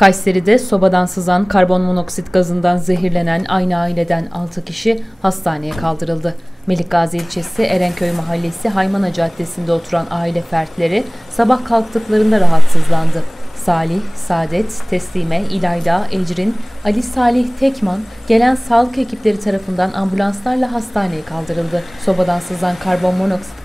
Kayseri'de sobadan sızan karbon monoksit gazından zehirlenen aynı aileden 6 kişi hastaneye kaldırıldı. Melikgazi ilçesi Erenköy Mahallesi Haymana Caddesi'nde oturan aile fertleri sabah kalktıklarında rahatsızlandı. Salih, Saadet, Teslime, İlayda, Ecrin, Ali Salih Tekman gelen sağlık ekipleri tarafından ambulanslarla hastaneye kaldırıldı. Sobadan sızan karbon monoksit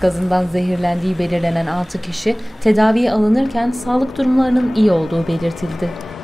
gazından zehirlendiği belirlenen 6 kişi tedaviye alınırken sağlık durumlarının iyi olduğu belirtildi.